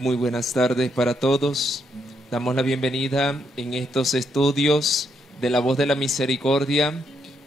Muy buenas tardes para todos. Damos la bienvenida en estos estudios de la voz de la misericordia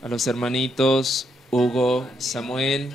a los hermanitos Hugo, Samuel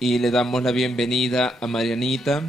y le damos la bienvenida a Marianita,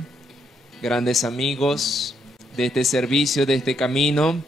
grandes amigos de este servicio, de este camino.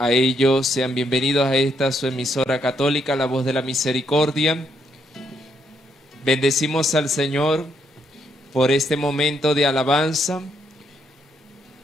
A ellos sean bienvenidos a esta su emisora católica, la voz de la misericordia. Bendecimos al Señor por este momento de alabanza,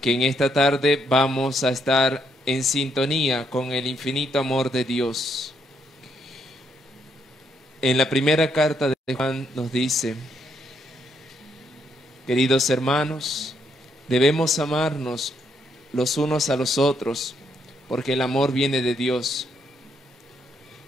que en esta tarde vamos a estar en sintonía con el infinito amor de Dios. En la primera carta de Juan nos dice, queridos hermanos, debemos amarnos los unos a los otros, porque el amor viene de Dios.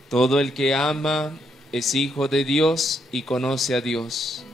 Todo el que ama es hijo de Dios y conoce a Dios.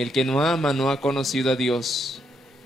El que no ama no ha conocido a Dios,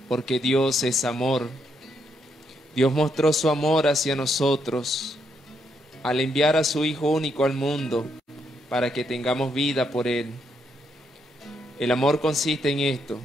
porque Dios es amor. Dios mostró su amor hacia nosotros al enviar a su Hijo único al mundo para que tengamos vida por Él. El amor consiste en esto,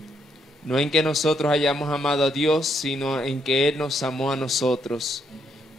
no en que nosotros hayamos amado a Dios, sino en que Él nos amó a nosotros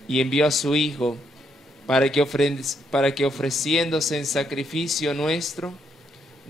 y envió a su Hijo para que, para que ofreciéndose en sacrificio nuestro,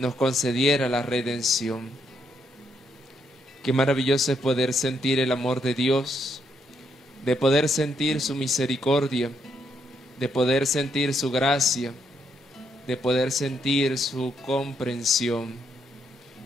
nos concediera la redención. Qué maravilloso es poder sentir el amor de Dios, de poder sentir su misericordia, de poder sentir su gracia, de poder sentir su comprensión.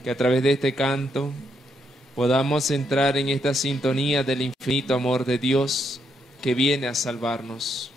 Que a través de este canto podamos entrar en esta sintonía del infinito amor de Dios que viene a salvarnos.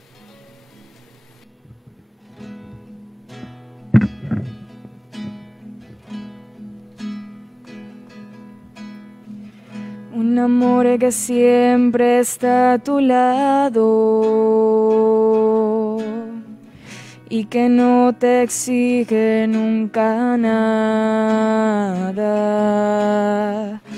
Un amor que siempre está a tu lado y que no te exige nunca nada.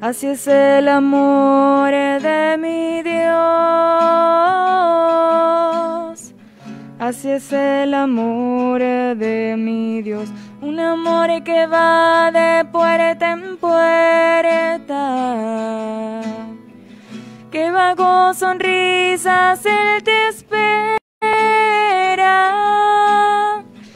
Así es el amor de mi Dios. Así es el amor de mi Dios. Un amor que va de puerta en puerta. Sonrisas, Él te espera.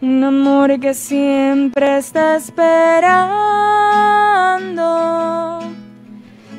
Un amor que siempre está esperando.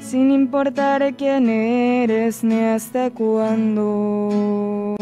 Sin importar quién eres ni hasta cuándo.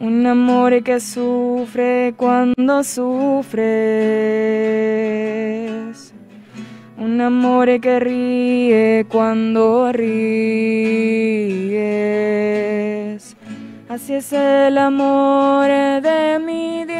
Un amor que sufre cuando sufres. Un amor que ríe cuando ríes. Así es el amor de mi Dios.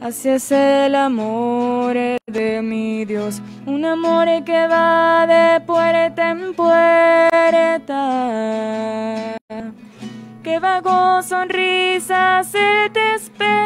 Así es el amor de mi Dios. Un amor que va de puerta en puerta. Que va con sonrisas, Él te espera.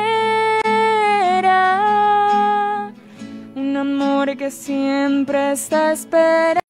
Amor que siempre está esperando.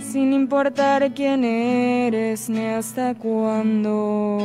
Sin importar quién eres ni hasta cuándo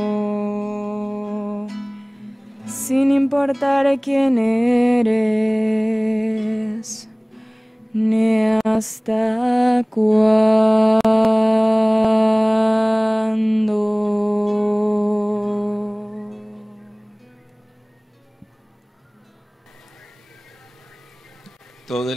sin importar quién eres, ni hasta cuándo.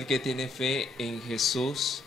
Que tiene fe en Jesús,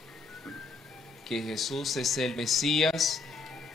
que Jesús es el Mesías,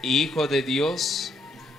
Hijo de Dios,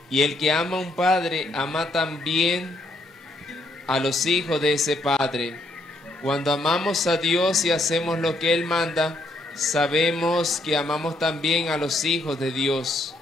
y el que ama a un padre ama también a los hijos de ese padre. Cuando amamos a Dios y hacemos lo que Él manda, sabemos que amamos también a los hijos de Dios.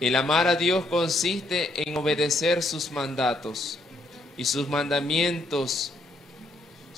El amar a Dios consiste en obedecer sus mandatos y sus mandamientos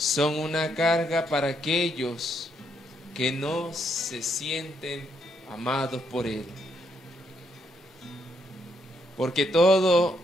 son una carga para aquellos que no se sienten amados por Él. Porque todo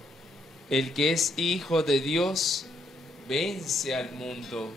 el que es hijo de Dios vence al mundo.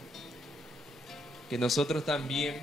Que nosotros también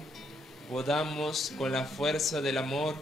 podamos con la fuerza del amor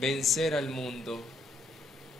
vencer al mundo.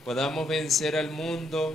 Podamos vencer al mundo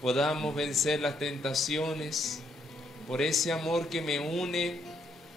podamos vencer las tentaciones por ese amor que me une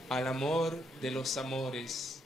al amor de los amores,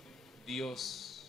Dios.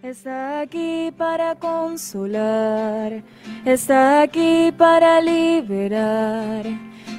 Está aquí para consolar, está aquí para liberar,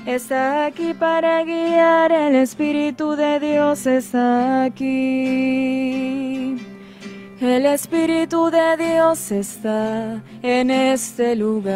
está aquí para guiar, el Espíritu de Dios está aquí. El Espíritu de Dios está en este lugar.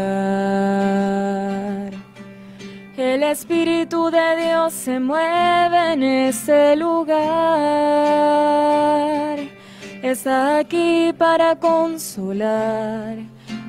El Espíritu de Dios se mueve en este lugar. Está aquí para consolar,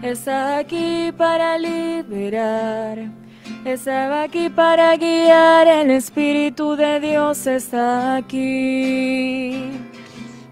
está aquí para liberar, está aquí para guiar, el Espíritu de Dios está aquí.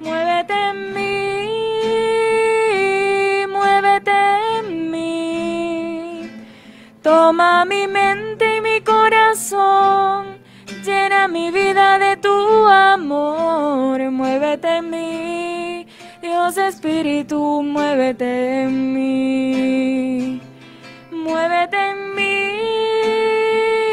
Muévete en mí, muévete en mí, toma mi mente y mi corazón, llena mi vida de tu amor, muévete en mí. Dios Espíritu, muévete en mí,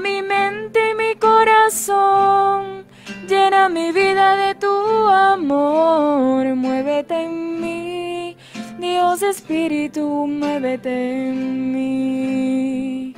Mi mente y mi corazón, llena mi vida de tu amor, muévete en mí. Dios Espíritu, muévete en mí,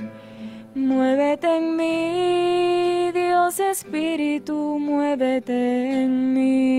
muévete en mí. Dios Espíritu, muévete en mí.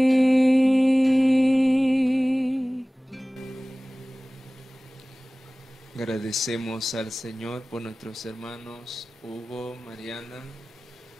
Agradecemos al Señor por nuestros hermanos Hugo,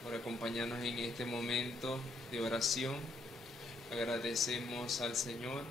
Por acompañarnos en este momento de oración. Agradecemos al Señor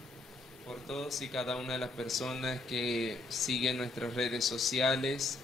por todos y cada una de las personas que siguen nuestras redes sociales,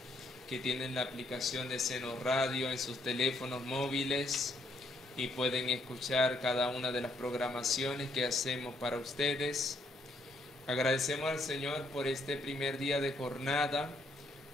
que tienen la aplicación de Seno Radio en sus teléfonos móviles y pueden escuchar cada una de las programaciones que hacemos para ustedes. Agradecemos al Señor por este primer día de jornada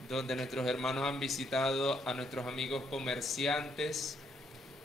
donde nuestros hermanos han visitado a nuestros amigos comerciantes.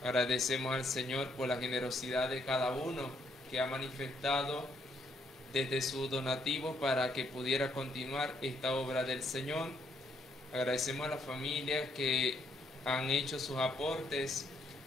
Agradecemos al Señor por la generosidad de cada uno que ha manifestado desde su donativo para que pudiera continuar esta obra del Señor. Agradecemos a las familias que han hecho sus aportes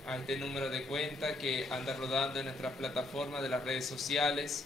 a este número de cuenta que anda rodando en nuestras plataformas de las redes sociales.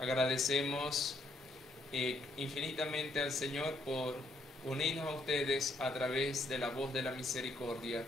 Agradecemos eh, infinitamente al Señor por unirnos a ustedes a través de la voz de la misericordia.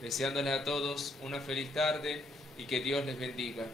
Deseándoles a todos una feliz tarde y que Dios les bendiga.